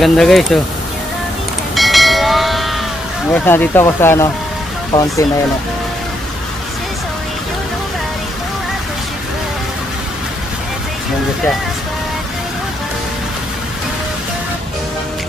ganda guys oh. Guys, nandito ako sa ano, fountain na yun oh. Ganda siya.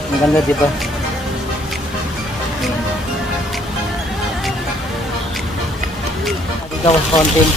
Ang ganda di ba? Nandito ako sa fountain.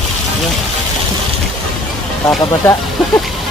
Kakabasa.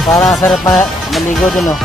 Parang sarap ma maligo dun oh.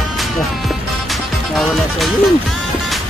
Nawala siya. Yun.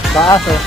Taas oh.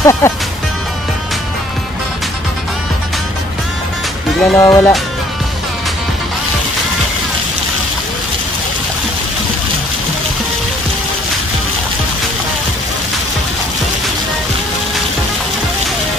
Bigla nawawala.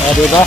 O, diba?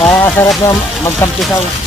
Parang sarap na magkampisaw.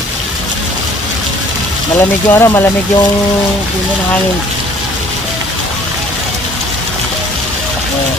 Malamig yung ano, malamig yung ng hangin. Ayan.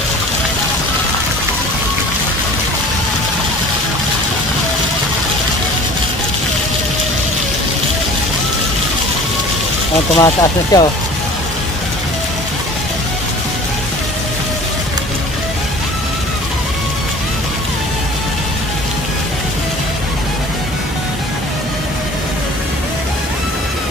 Oh, tumataas na siya oh.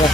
Ganda.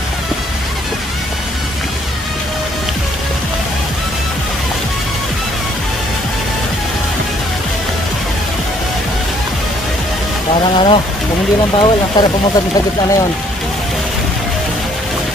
Parang ano, kung hindi lang bawal, ang sarap pumunta sa gitna na yun.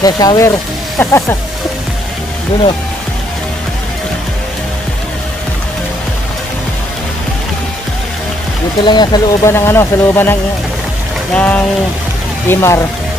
Sa shower. Doon. Dito lang yan sa looban ng ano, sa looban ng ng Imar.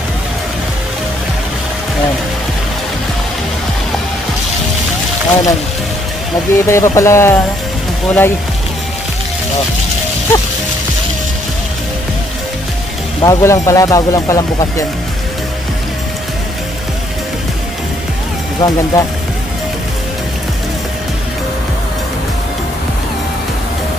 Ah, nag nag-iiba-iba pala ang kulay. Oh. Bago lang pala, bago lang palang bukas yan. Diba ang ganda?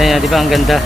Yan, di ba ang ganda?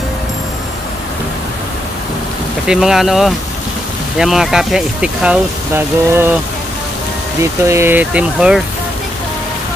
Kasi mga ano, yung mga kape, stick house, bago dito eh Tim Horse.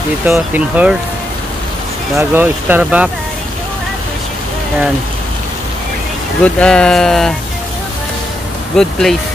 Dito Tim Horse. Bago Starbucks. Yan good uh, good place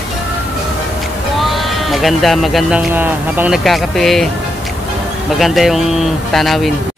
maganda magandang uh, habang nagkakape maganda yung tanawin